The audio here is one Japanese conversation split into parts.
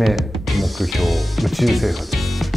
夢目標宇宙制覇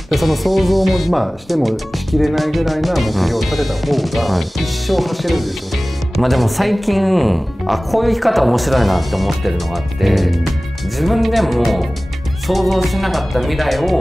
でその想像もまあしてもしきれないぐらいな目標を立てた方が一生走れるでしょ。う、まあでも最近あこういう生き方面白いなって思ってるのがあって、うん。自分でも想像しなかった未来を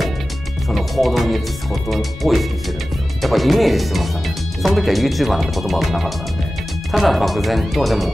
その行動に移すことを意識してるんですよ。やっぱイメージしてましたね。その時は YouTuber なんて言葉もなかったんでただ漠然とでも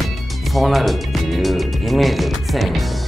そうなるっていうイメージを常にしてまし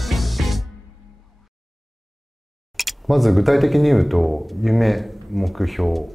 まず具体的に言うと夢目標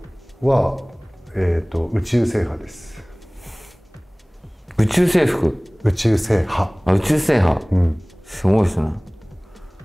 は、えー、と宇宙制覇です。宇宙征服？宇宙制覇。あ宇宙制覇、ん。すごいですね。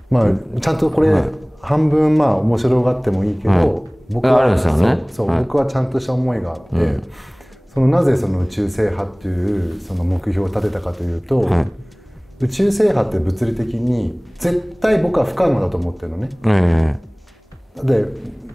まあちゃんとこれ、はい。半分まあ面白がってもいいけど、はい。僕あるんですよね。そうはい。僕はちゃんとした思いがあって、うん。そのなぜその宇宙制覇っていうその目標を立てたかというと、はい。宇宙制覇って物理的に絶対僕は不可能だと思ってるのね。えで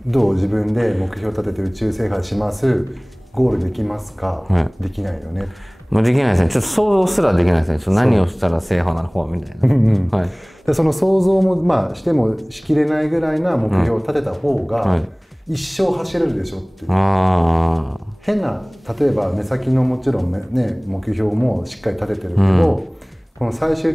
どう自分で目標を立てて宇宙制覇します？ゴールできますか、はできないよね。えもうできないですね。ちょっと想像すらできないですね。何をしたら制覇なのかみたいな、はい。でその想像もまあしてもしきれないぐらいな目標を立てた方が、はい。一生走れるでしょっていう。あ変な例えば目先のもちろんねね目標もしっかり立ててるけど、この最終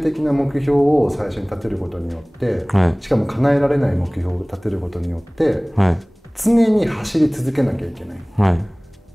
的な目標を最初に立てることによって、はい。しかも叶えられない目標を立てることによってあはい。常に走り続けなきゃいけない。はい。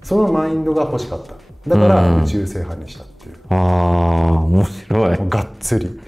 そのマインドが欲しかった。だからうん。宇宙制覇にしたっていう、ああ面白い。がっつり、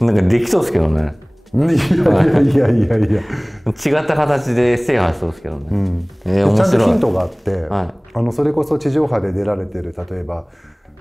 なんかできそうですけどね。いやいやいやいやいや、違った形で制覇しそうですけどね、うん。えー面ちゃんとヒントがあって、はい。あのそれこそ地上波で出られてる例えば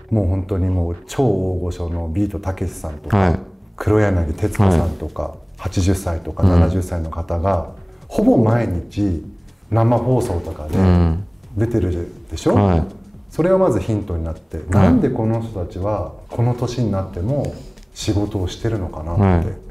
もう本当にもう超大御所のビートたけしさんとか、はい。黒柳徹子さんとか、80歳とか70歳の方が、ほぼ毎日生放送とかでん。出てるでしょ、はい。それはまずヒントになって、なんでこの人たちはこの年になっても仕事をしてるのかなって、はい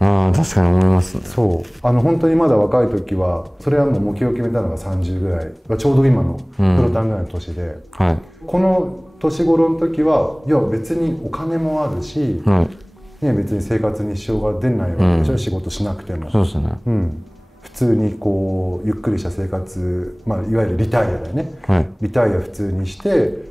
ああ確かに思いますね。そう。あの本当にまだ若い時はそれはもう目標を決めたのが30ぐらいまあちょうど今のプロタンぐらいの年で、はい。この年頃の時はいや別にお金もあるし、はい。ね、別に生活に支障が出ないわけでしょ、仕事しなくても、そうですね。うん、普通にこうゆっくりした生活、まあ、いわゆるリタイアだよね。はい。リタイア普通にして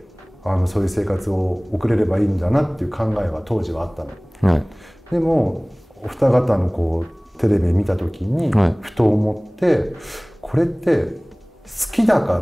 あのそういう生活を送れればいいんだなっていう考えは当時はあったの。はい。でもお二方のこうテレビ見た時にはい。ふと思って、これって好きだか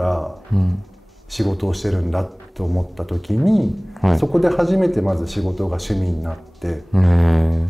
らうん。仕事をしてるんだと思った時に、はい。そこで初めてまず仕事が趣味になってえ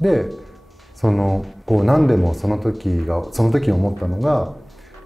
でそのこう何でもその時がその時思ったのが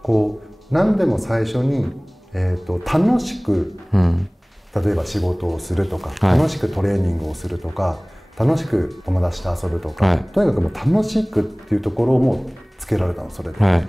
こう何でも最初に、えー、と楽しくうん。例えば仕事をするとか、はい。楽しくトレーニングをするとか楽しく友達と遊ぶとか、はい。とにかくもう楽しくっていうところをもうつけられたのそれで、はい。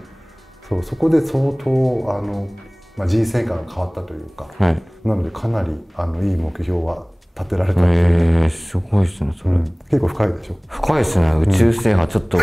そうそこで相当あの、まあ、人生観が変わったというかはい。なのでかなりあのいい目標は立てられたえー、すごいですねそれ、うん。結構深いでしょ。深いですね宇宙制覇ちょっと、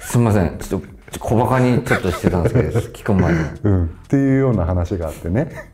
すみません。ちょっと小バカにちょっとしてたんですけど 聞く前に。うん、っていうような話があってね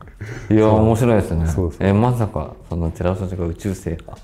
いや面白いですね。そえまさかその寺尾社長が宇宙制覇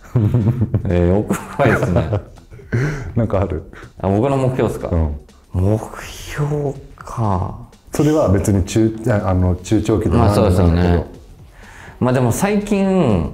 えー、奥深いですね。なんかある、あ僕の目標ですか、うん、目標か。それは別に中ああの中長期でもまあそうですよね。まあでも最近、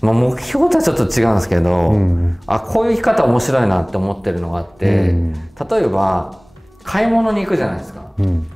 まあ、目標とはちょっと違うんですけど、ん。あこういう生き方面白いなって思ってるのがあって、うん。例えば買い物に行くじゃないですか。けどうん。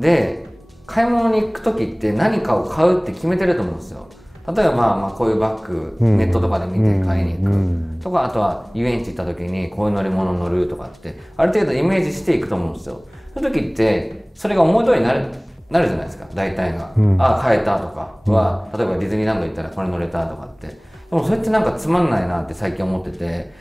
で買い物に行く時って何かを買うって決めてると思うんですよ。例えばまあまあこういうバッグ、うん。ネットとかで見て買いに行く、うん。とかあとは遊園地行った時にこういう乗り物乗るとかってある程度イメージしていくと思うんですよ。そういう時ってそれが思い通りになるなるじゃないですか。大体が、うん。ああ買えたとかは、例えばディズニーランド行ったらこれ乗れたとかって。でもそれってなんかつまんないなって最近思ってて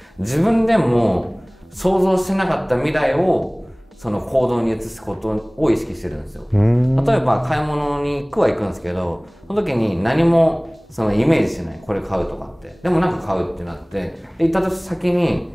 自分でも想像してなかった未来をその行動に移すことを意識してるんですよ。うん。例えば買い物に行くは行くんですけどその時に何もそのイメージしてない。これ買うとかって。でもなんか買うってなって。で行った先に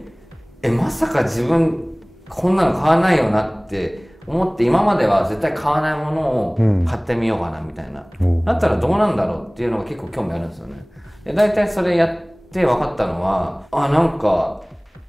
えまさか自分こんなの買わないよなって思って今までは絶対買わないものをうん。買ってみようかなみたいな、う。んだったらどうなんだろうっていうのが結構興味あるんですよね。で大体それやって分かったのはあなんか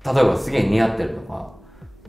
例えばすげえ似合ってるとか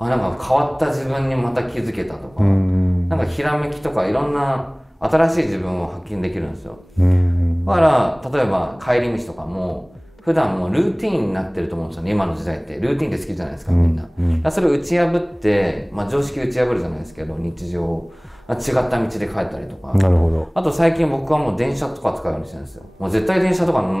あなんか変わった自分にまた気づけたとか、うんなんかひらめきとかいろんな新しい自分を発見できるんですよ。うん。だから例えば帰り道とかも普段もうルーティンになってると思うんですよね今の時代って。ルーティンって好きじゃないですかみんな、うん。うんそれを打ち破って、まあ、常識打ち破るじゃないですけど日常違った道で帰ったりとか。なるほど。あと最近僕はもう電車とか使うようにしてるんですよ。もう絶対電車とか乗ん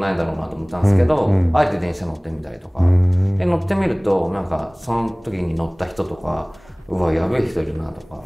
ないだろうなと思ったんですけど、うんうん。あえて電車乗ってみたりとか、うん。で乗ってみるとなんかその時に乗った人とかうわやべえ人いるなとか。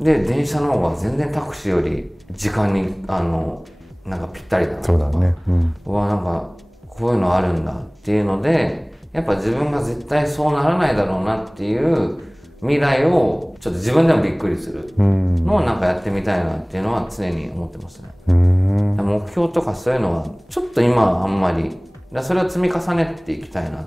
で電車の方が全然タクシーより時間にあのなんかぴったりだなとか。そうだね。うん。うわなんかこういうのあるんだっていうのでやっぱ自分が絶対そうならないだろうなっていう未来をちょっと自分でもびっくりするうんのをなんかやってみたいなっていうのは常に思ってますね。うん目標とかそういうのはちょっと今はあんまりだそれを積み重ねていきたいなっ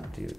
ていう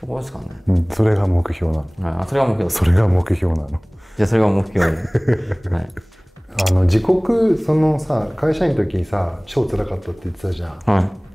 ところですかね。うんうんそれが目標なのはい、あそれが目標。それが目標なのじゃあそれが目標で。はい。あの自国そのさ会社員の時にさ超辛かったって言ってたじゃんはい。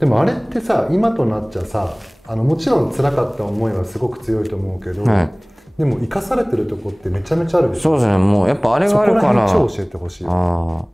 でもあれってさ今となっちゃさあのもちろん辛かった思いはすごく強いと思うけど、はいでも生かされてるとこってめちゃめちゃあるでしょ？そうですね。もうやっぱあれがあるから。辺超教えてほしい、うん、ああ。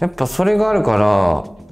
やっぱそれがあるか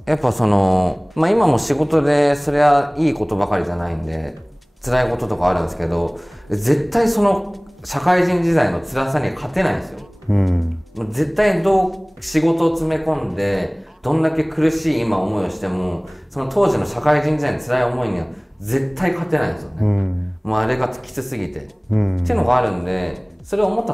ら、やっぱその、まあ今も仕事でそれはいいことばかりじゃないんで、辛いこととかあるんですけど、絶対その社会人時代の辛さには勝てないんですよ。うん絶対どう仕事を詰め込んで、どんだけ苦しい今思いをしても、その当時の社会人時代の辛い思いには絶対勝てないんですよね。うんもうあれがきつすぎて。うんっていうのがあるんでそれを思った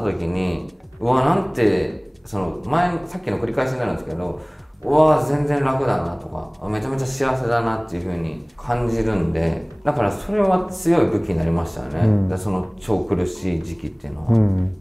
時にうわなんてその前さっきの繰り返しになるんですけどうわ全然楽だなとかあめちゃめちゃ幸せだなっていう風に感じるんでだからそれは強い武器になりましたよね、うん。でその超苦しい時期っていうのは、うん。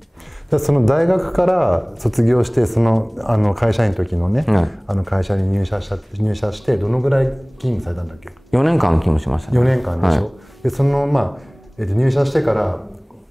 でその大学から卒業してそのあの会社員の時のね、はい。あの会社に入社した入社してどのぐらい勤務されたんだっけ？4年間勤務しましたね。4年間でしょ、はい。でそのまあ、えっと入社してから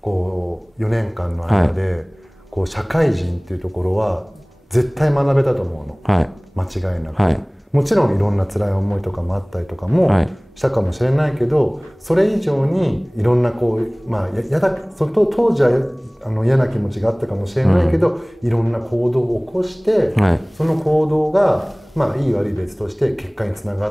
こう4年間の間で、こう社会人っていうところは絶対学べたと思うの。はい間違いなく、はい。もちろんいろんな辛い思いとかもあったりとかもはい。したかもしれないけど、それ以上にいろんなこうまあややだそと当時はやあの嫌な気持ちがあったかもしれないけど、いろんな行動を起こして、はい。その行動がまあいい悪い別として結果につなが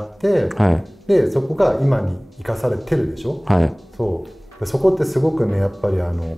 って、はい。でそこが今に生かされてるでしょ？はい。そう。でそこってすごくねやっぱりあの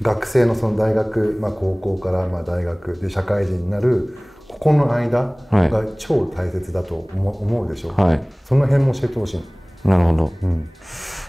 学生のその大学、まあ、高校からまあ大学で社会人になるここの間はい。が超大切だと思うでしょ、はい。その辺も教えてほしい、なるほど。うん。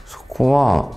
そこは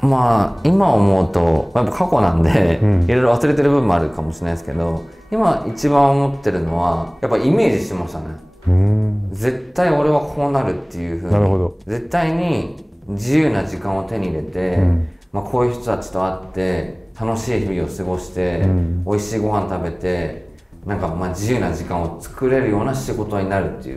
まあ今思うとやっぱ過去なんで、うん。いろいろ忘れてる部分もあるかもしれないですけど今一番思ってるのはやっぱイメージしてましたね。うん。絶対俺はこうなるっていうふうに。なるほど。絶対に自由な時間を手に入れて、うん。まあ、こういう人たちと会って楽しい日々を過ごして、うん。美味しいご飯食べてなんかまあ自由な時間を作れるような仕事になるってい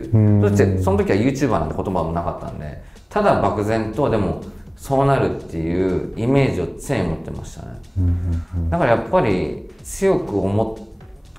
う、うん。そしてその時は YouTuber なんて言葉もなかったんでただ漠然とでもそうなるっていうイメージを常に持ってましたね。うんだからやっぱり強く思う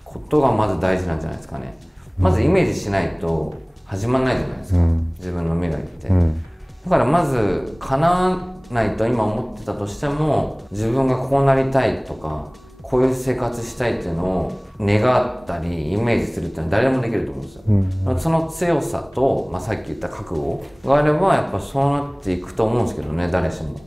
ことがまず大事なんじゃないですかね。まずイメージしないと始まらないじゃないですか、うん。自分の未来って、うん。だからまず叶わないと今思ってたとしても自分がこうなりたいとかこういう生活したいっていうのを願ったりイメージするってのは誰でもできると思うんですよ、うん。その強さと、まあ、さっき言った覚悟があればやっぱそうなっていくと思うんですけどね誰しも。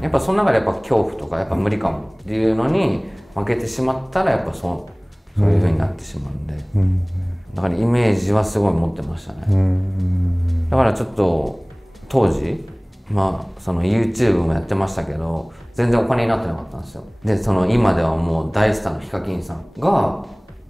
やっぱその中でやっぱ恐怖とかやっぱ無理かもっていうのに負けてしまったらやっぱそうそういう風になってしまうんで。うん。だからイメージはすごい持ってましたね、うん。だからちょっと当時まあその YouTube もやってましたけど全然お金になってなかったんですよ。でその今ではもう大スターのヒカキンさんが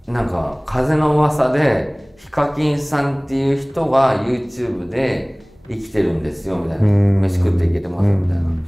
なんか風の噂でヒカキンさんっていう人が YouTube で生きてるんですよみたいな。うん。飯食っていけてますよみたいな。うん。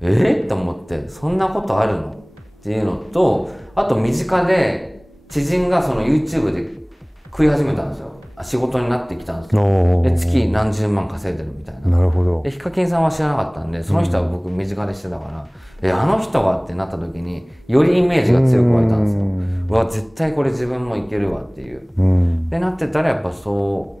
えっと思ってそんなことあるの？っていうのとあと身近で知人がその YouTube で食い始めたんですよ。あ仕事になってきたんですよ。で月何十万稼いでるみたいな。なるほど。でヒカキンさんは知らなかったんでその人は僕身近でしてたから、えあの人がってなった時によりイメージが強く湧いたんですよ。うん。うわ絶対これ自分もいけるわっていう。うん。でなってたらやっぱそ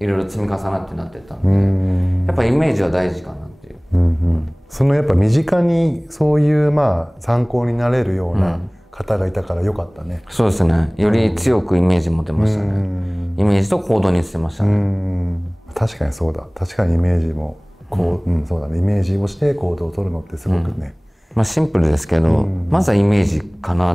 ういろいろ積み重なってなってったんで、うん。やっぱイメージは大事かなっていう。うんうん。そのやっぱ身近にそういうまあ参考になれるよううなん方がいたからよかったね。そうですね。より強くイメージ持てましたね、うん。イメージと行動に移せましたうね、ん。確かにそうだ。確かにイメージもこう、うん。そうだね。イメージをして行動を取るのってすごくね、まあ、シンプルですけど、まずはイメージかな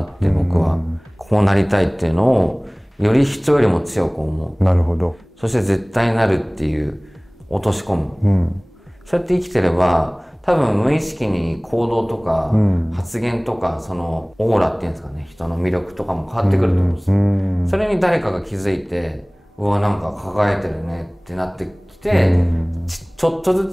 って僕は、こうなりたいっていうのをより人よりも強く思う。なるほど。そして絶対なるっていう落とし込む。うん。そうやって生きてれば多分無意識に行動とかん。発言とかそのオーラっていうんですかね人の魅力とかも変わってくると思うんですうよ、ん。それに誰かが気づいてうわなんか輝いてるねってなってきて、ちちょっとず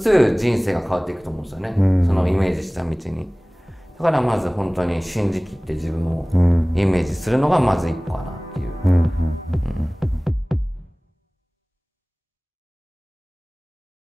つ人生が変わっていくと思うんですよね、ん。そのイメージした道に。だからまず本当に信じきって自分をうん。イメージするのがまず一個かなっていう